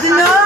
Adnan.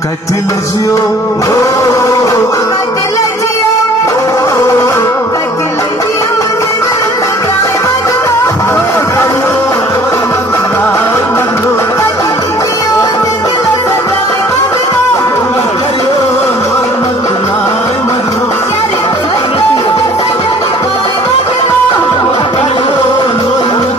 Caetano de ouro.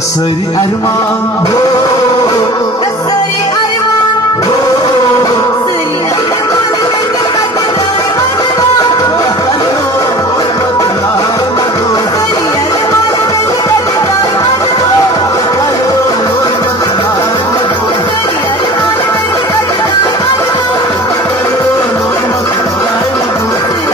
Sarı Erman.